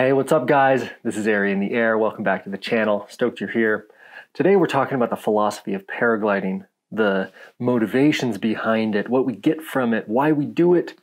Hey, what's up, guys? This is Ari in the Air. Welcome back to the channel. Stoked you're here. Today, we're talking about the philosophy of paragliding, the motivations behind it, what we get from it, why we do it,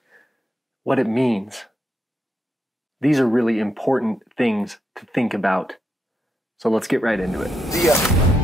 what it means. These are really important things to think about. So let's get right into it. So,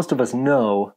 most of us know,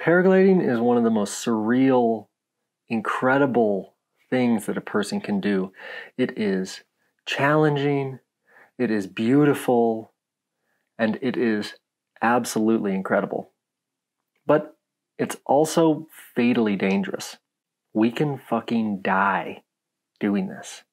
paragliding is one of the most surreal, incredible things that a person can do. It is challenging, it is beautiful, and it is absolutely incredible. But it's also fatally dangerous. We can fucking die doing this.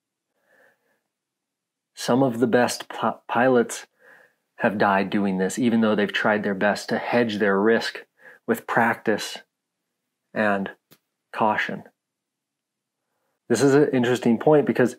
Some of the best pilots have died doing this, even though they've tried their best to hedge their risk with practice and caution. This is an interesting point because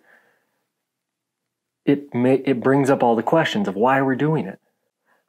it may, it brings up all the questions of why we're doing it.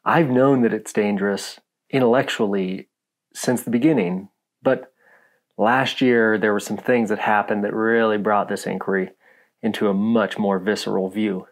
I've known that it's dangerous intellectually since the beginning, but last year there were some things that happened that really brought this inquiry into a much more visceral view.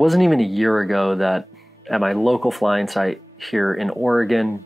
Wasn't even a year ago that at my local flying site here in Oregon,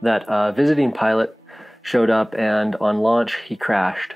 that a visiting pilot showed up and on launch he crashed.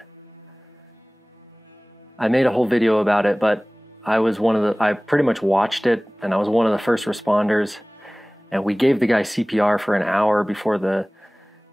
I made a whole video about it, but I was one of the, I pretty much watched it and I was one of the first responders. And we gave the guy CPR for an hour before the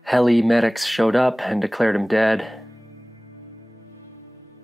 heli medics showed up and declared him dead.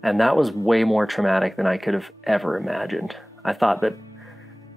And that was way more traumatic than I could have ever imagined. I thought that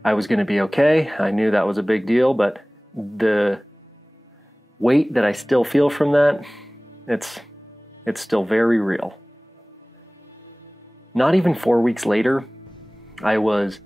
I was going to be okay. I knew that was a big deal, but the weight that I still feel from that, it's it's still very real. Not even 4 weeks later, I was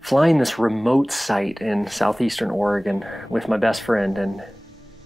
flying this remote site in southeastern Oregon with my best friend and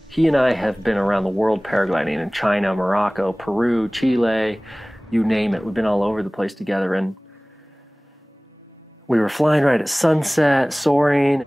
he and I have been around the world paragliding in China, Morocco, Peru, Chile, you name it. We've been all over the place together and we were flying right at sunset, soaring.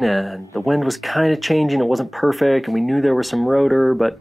And the wind was kind of changing. It wasn't perfect, and we knew there was some rotor, but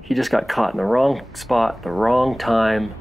he just got caught in the wrong spot, the wrong time.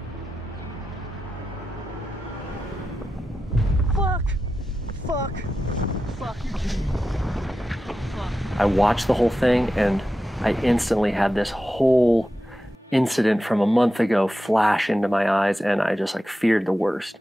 Fuck! Fuck! Fuck, you I watched the whole thing and I instantly had this whole incident from a month ago flash into my eyes and I just like feared the worst.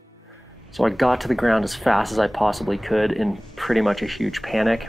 So I got to the ground as fast as I possibly could in pretty much a huge panic.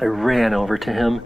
I ran over to him,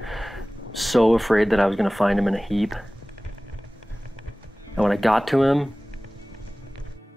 so afraid that I was going to find him in a heap. And when I got to him,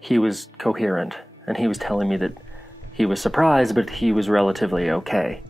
he was coherent and he was telling me that he was surprised, but he was relatively okay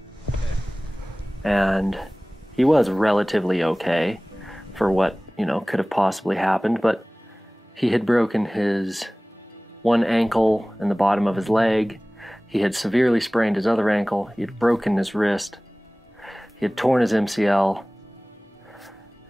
and he was relatively okay for what you know could have possibly happened but he had broken his one ankle and the bottom of his leg. He had severely sprained his other ankle. He had broken his wrist. He had torn his mcl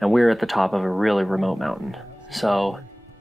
and we were at the top of a really remote mountain. So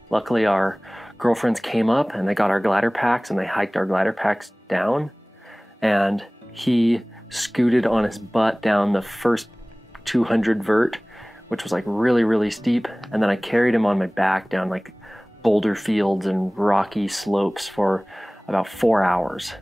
luckily our girlfriends came up and they got our glider packs and they hiked our glider packs down. And he scooted on his butt down the first 200 vert, which was like really, really steep. And then I carried him on my back down like boulder fields and rocky slopes for about four hours.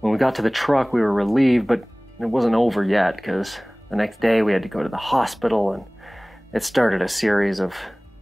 When we got to the truck, we were relieved, but it wasn't over yet because the next day we had to go to the hospital and it started a series of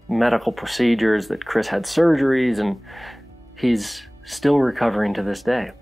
medical procedures that Chris had surgeries and he's still recovering to this day.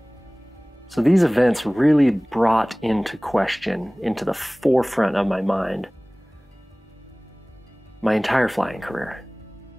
So these events really brought into question, into the forefront of my mind, my entire flying career.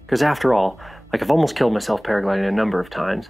Because after all, like I've almost killed myself paragliding a number of times.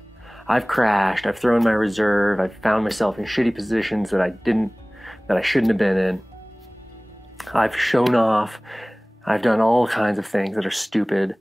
I've crashed, I've thrown my reserve, I've found myself in shitty positions that I didn't, that I shouldn't have been in. I've shown off, I've done all kinds of things that are stupid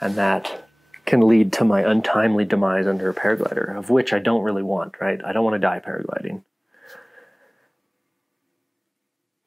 and that can lead to my untimely demise under a paraglider, of which I don't really want, right? I don't want to die paragliding.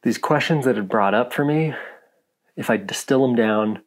These questions that it brought up for me, if I distill them down,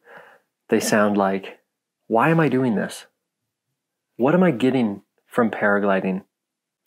they sound like why am I doing this? What am I getting from paragliding?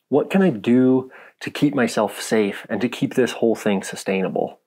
What can I do to keep myself safe and to keep this whole thing sustainable?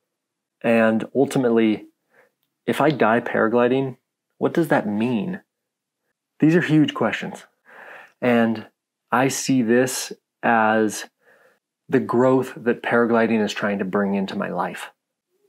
And ultimately, if I die paragliding, what does that mean? These are huge questions. And I see this as the growth that paragliding is trying to bring into my life.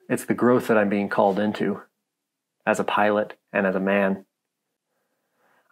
It's the growth that I'm being called into as a pilot and as a man.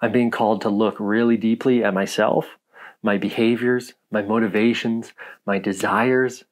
I'm being called to look really deeply at myself, my behaviors, my motivations, my desires,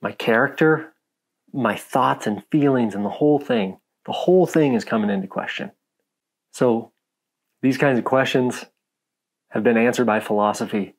my character, my thoughts and feelings, and the whole thing. The whole thing is coming into question. So, these kinds of questions have been answered by philosophy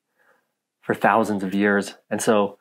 for thousands of years. And so,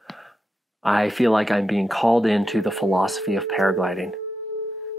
I feel like I'm being called into the philosophy of paragliding.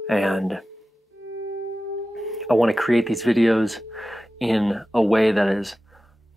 And I want to create these videos in a way that is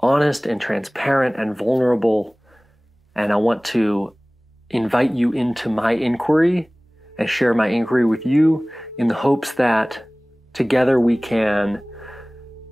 honest and transparent and vulnerable. And I want to invite you into my inquiry and share my inquiry with you in the hopes that together we can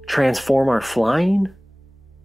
transform our flying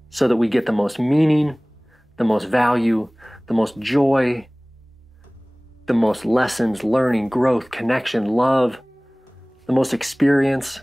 so that we get the most meaning, the most value, the most joy, the most lessons, learning, growth, connection, love, the most experience,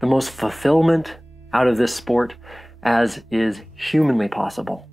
the most fulfillment out of this sport as is humanly possible.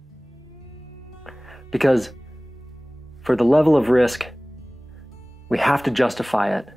Because for the level of risk, we have to justify it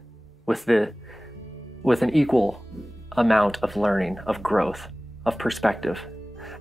with the with an equal amount of learning, of growth, of perspective.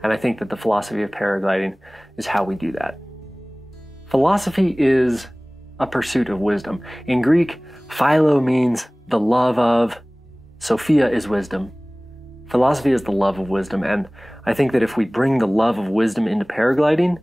And I think that the philosophy of paragliding is how we do that. Philosophy is a pursuit of wisdom. In Greek, philo means the love of, Sophia is wisdom. Philosophy is the love of wisdom, and I think that if we bring the love of wisdom into paragliding,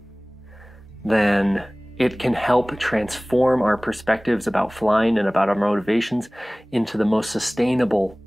then it can help transform our perspectives about flying and about our motivations into the most sustainable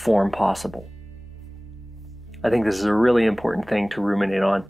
form possible. I think this is a really important thing to ruminate on,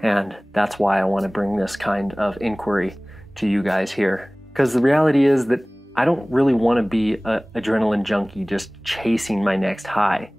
and that's why I want to bring this kind of inquiry to you guys here. Because the reality is that I don't really want to be an adrenaline junkie just chasing my next high.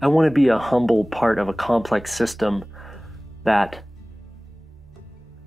I want to be a humble part of a complex system that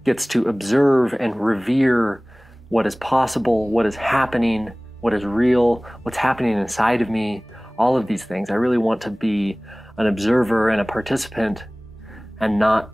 gets to observe and revere what is possible, what is happening, what is real, what's happening inside of me, all of these things. I really want to be an observer and a participant and not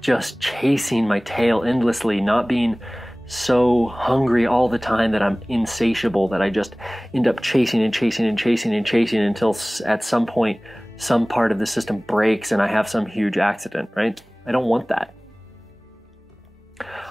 just chasing my tail endlessly, not being so hungry all the time that I'm insatiable, that I just end up chasing and chasing and chasing and chasing until at some point some part of the system breaks and I have some huge accident, right? I don't want that.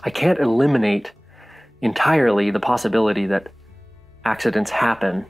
I can't eliminate entirely the possibility that accidents happen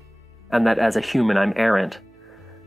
and that as a human I'm errant.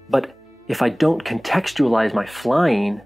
But if I don't contextualize my flying,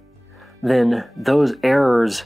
then those errors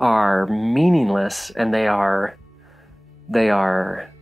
are meaningless and they are they are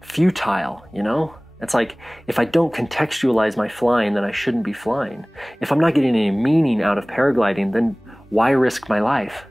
futile, you know? It's like if I don't contextualize my flying, then I shouldn't be flying. If I'm not getting any meaning out of paragliding, then why risk my life?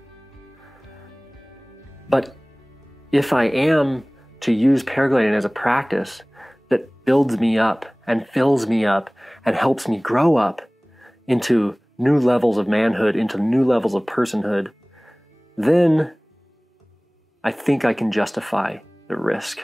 But if I am to use paragliding as a practice builds me up and fills me up and helps me grow up into new levels of manhood, into new levels of personhood, then I think I can justify the risk.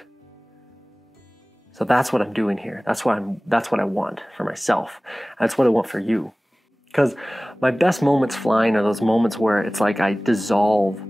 So that's what I'm doing here. That's what I'm that's what I want for myself. That's what I want for you. Cuz my best moments flying are those moments where it's like I dissolve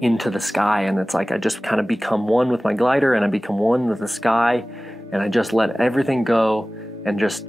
into the sky and it's like I just kind of become one with my glider and I become one with the sky and I just let everything go and just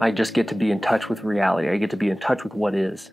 I just get to be in touch with reality. I get to be in touch with what is.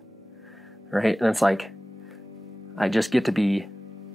Right? And it's like I just get to be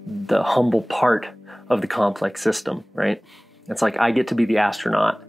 the humble part of the complex system, right? It's like I get to be the astronaut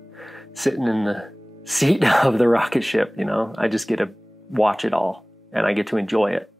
sitting in the seat of the rocket ship, you know? I just get to watch it all and I get to enjoy it.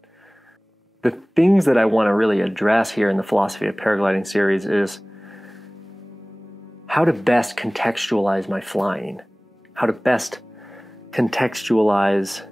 The things that I want to really address here in the philosophy of paragliding series is how to best contextualize my flying, how to best contextualize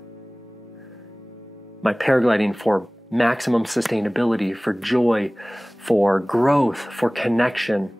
my paragliding for maximum sustainability, for joy, for growth, for connection,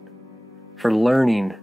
for learning,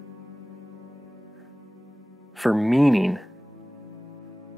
for meaning.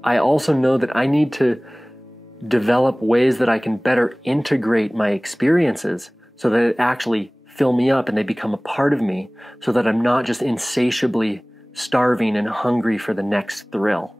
I also know that I need to develop ways that I can better integrate my experiences so that it actually fill me up and they become a part of me so that I'm not just insatiably starving and hungry for the next thrill.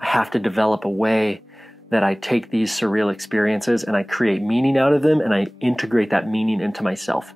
I have to develop a way that I take these surreal experiences and I create meaning out of them and I integrate that meaning into myself.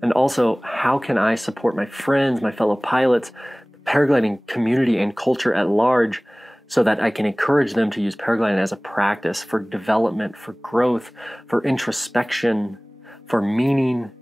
And also, how can I support my friends, my fellow pilots, the paragliding community and culture at large so that I can encourage them to use paragliding as a practice for development, for growth, for introspection, for meaning,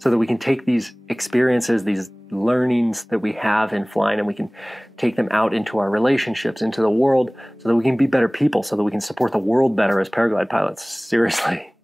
so that we can take these experiences, these learnings that we have in flying, and we can take them out into our relationships, into the world, so that we can be better people, so that we can support the world better as paraglide pilots. Seriously.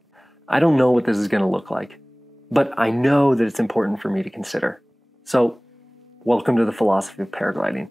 I don't know what this is going to look like, but I know that it's important for me to consider. So, welcome to the philosophy of paragliding.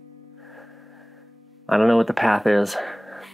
I don't know what the path is,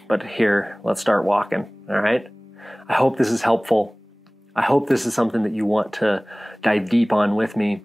but here, let's start walking, all right? I hope this is helpful. I hope this is something that you want to dive deep on with me.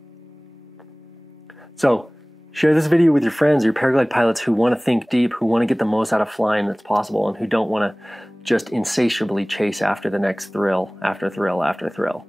So, share this video with your friends, your paraglide pilots who want to think deep, who want to get the most out of flying that's possible, and who don't want to just insatiably chase after the next thrill, after thrill, after thrill.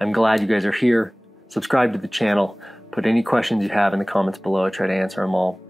I'm glad you guys are here. Subscribe to the channel. Put any questions you have in the comments below. I try to answer them all.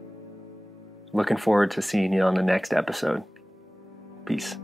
Looking forward to seeing you on the next episode. Peace.